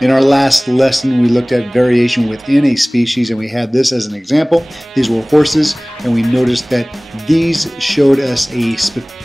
In our last lesson, we looked at variation within a species, and we had this as an example. These were horses, and we noticed that these showed us a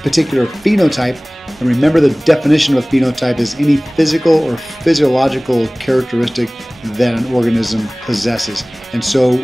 particular phenotype. And remember, the definition of a phenotype is any physical or physiological characteristic that an organism possesses. And so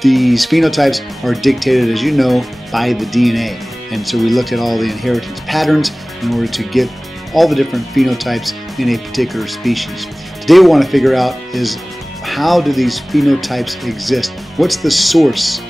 these phenotypes are dictated, as you know, by the DNA. And so we looked at all the inheritance patterns in order to get all the different phenotypes in a particular species. Today we want to figure out is how do these phenotypes exist? What's the source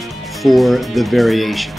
for the variation?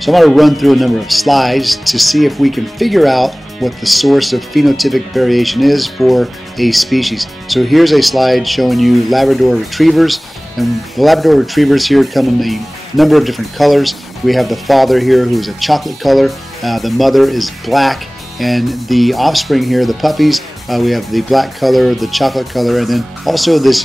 So I'm going to run through a number of slides to see if we can figure out what the source of phenotypic variation is for a species. So here's a slide showing you Labrador retrievers and the Labrador retrievers here come in a number of different colors. We have the father here who is a chocolate color. Uh, the mother is black, and the offspring here, the puppies, uh, we have the black color, the chocolate color, and then also this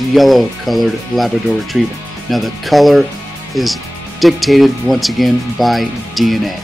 yellow colored Labrador Retriever. Now the color is dictated once again by DNA.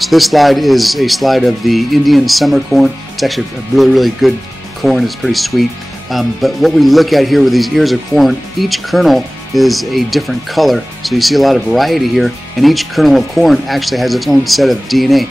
So this slide is a slide of the Indian summer corn. It's actually a really, really good corn. It's pretty sweet. Um, but what we look at here with these ears of corn, each kernel is a different color. So you see a lot of variety here, and each kernel of corn actually has its own set of DNA.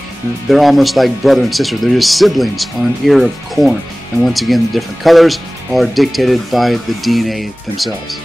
They're almost like brother and sister. They're just siblings on an ear of corn. And once again, the different colors are dictated by the DNA themselves.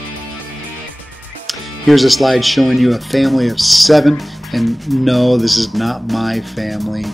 Here's a slide showing you a family of seven, and no, this is not my family.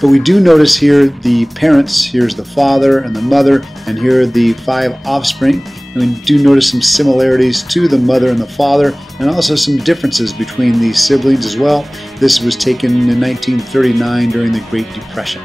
But we do notice here the parents. Here's the father and the mother, and here are the five offspring. And we do notice some similarities to the mother and the father, and also some differences between these siblings as well. This was taken in 1939 during the Great Depression.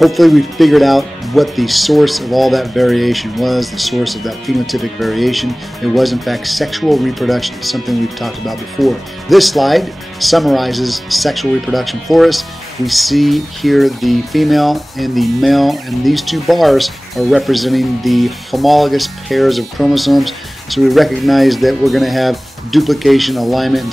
Hopefully we've figured out what the source of all that variation was, the source of that phenotypic variation. It was in fact sexual reproduction, something we've talked about before. This slide summarizes sexual reproduction for us. We see here the female and the male, and these two bars are representing the homologous pairs of chromosomes. So we recognize that we're going to have duplication, alignment, and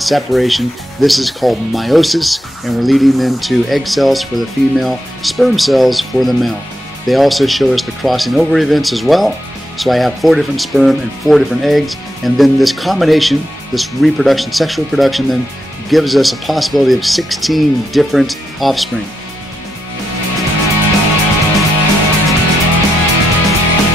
separation. This is called meiosis, and we're leading them to egg cells for the female, sperm cells for the male. They also show us the crossing over events as well. So I have four different sperm and four different eggs, and then this combination, this reproduction, sexual reproduction, then gives us a possibility of 16 different offspring.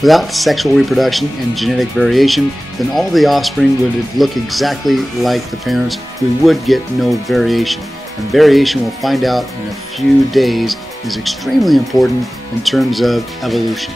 Without sexual reproduction and genetic variation, then all the offspring would look exactly like the parents. We would get no variation. And variation, we'll find out in a few days, is extremely important in terms of evolution.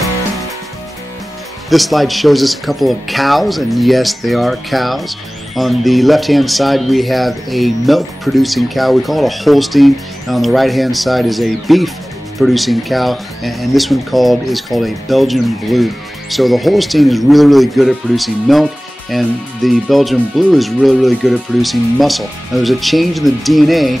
This slide shows us a couple of cows, and yes, they are cows. On the left-hand side, we have a milk-producing cow. We call it a Holstein. And on the right-hand side is a beef-producing cow, and this one called is called a Belgian Blue. So the Holstein is really, really good at producing milk, and the Belgian Blue is really, really good at producing muscle. Now, there's a change in the DNA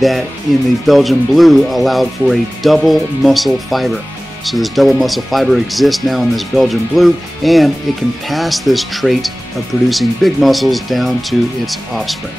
that in the Belgian Blue allowed for a double muscle fiber. So this double muscle fiber exists now in this Belgian Blue, and it can pass this trait of producing big muscles down to its offspring.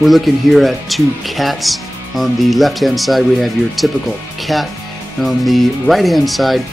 We're looking here at two cats. On the left-hand side, we have your typical cat. And on the right-hand side,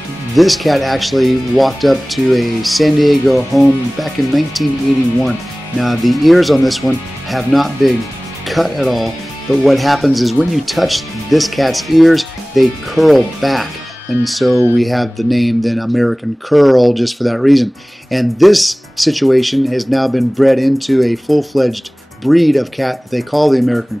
this cat actually walked up to a San Diego home back in 1981. Now, the ears on this one have not been cut at all, but what happens is when you touch this cat's ears, they curl back. And so we have the name then American Curl just for that reason. And this situation has now been bred into a full-fledged breed of cat that they call the American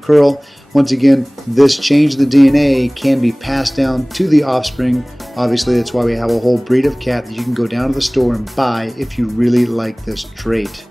Curl. Once again, this change in the DNA can be passed down to the offspring. Obviously, that's why we have a whole breed of cat that you can go down to the store and buy if you really like this trait.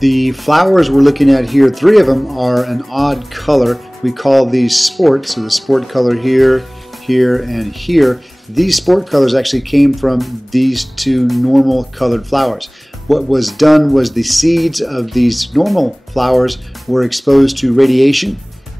The flowers we're looking at here, three of them are an odd color. We call these sport, so the sport color here, here, and here. These sport colors actually came from these two normal colored flowers. What was done was the seeds of these normal flowers were exposed to radiation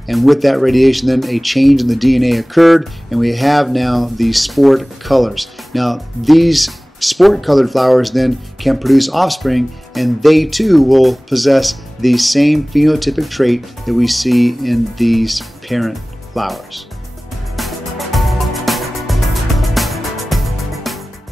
and with that radiation then a change in the DNA occurred and we have now the sport colors. Now these sport colored flowers then can produce offspring and they too will possess the same phenotypic trait that we see in these parent flowers.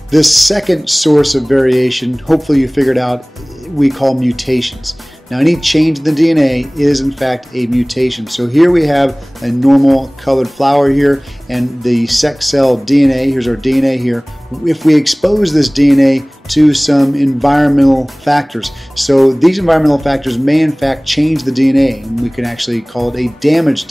This second source of variation, hopefully you figured out, we call mutations. Now any change in the DNA is in fact a mutation. So here we have a normal colored flower here and the sex cell DNA, here's our DNA here. If we expose this DNA to some environmental factors, so these environmental factors may in fact change the DNA and we can actually call it a damaged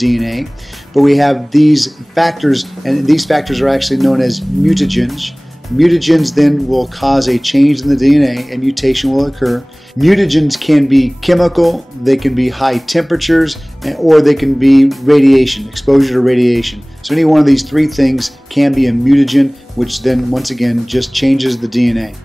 DNA. But we have these factors and these factors are actually known as mutagens Mutagens then will cause a change in the DNA, a mutation will occur. Mutagens can be chemical, they can be high temperatures, or they can be radiation, exposure to radiation. So any one of these three things can be a mutagen, which then once again just changes the DNA.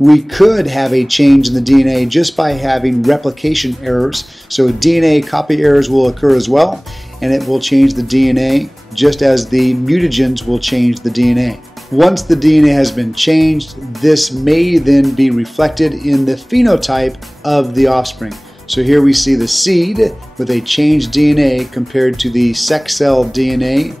We could have a change in the DNA just by having replication errors. So DNA copy errors will occur as well, and it will change the DNA just as the mutagens will change the DNA. Once the DNA has been changed, this may then be reflected in the phenotype of the offspring. So here we see the seed with a changed DNA compared to the sex cell DNA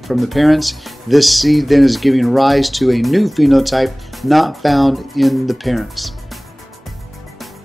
from the parents. This seed then is giving rise to a new phenotype not found in the parents.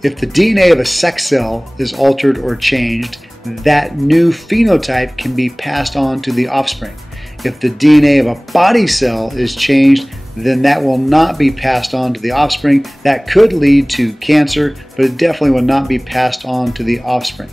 If the DNA of a sex cell is altered or changed, that new phenotype can be passed on to the offspring. If the DNA of a body cell is changed, then that will not be passed on to the offspring. That could lead to cancer, but it definitely will not be passed on to the offspring.